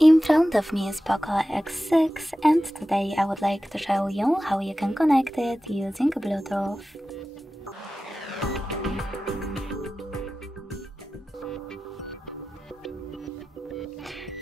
In front of me is Poco X6 and today I would like to show you how you can connect it using Bluetooth.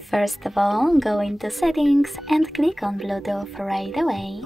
First of all, go into settings and click on Bluetooth right away.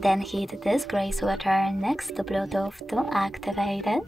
Then hit this grey switcher next to Bluetooth to activate it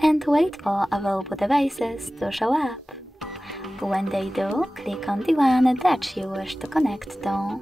and wait for available devices to show up. When they do, click on the one that you wish to connect to.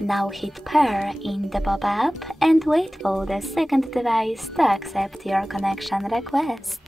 Now hit pair in the pop-up and wait for the second device to accept your connection request.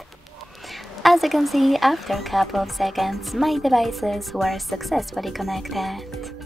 As you can see, after a couple of seconds, my devices were successfully connected.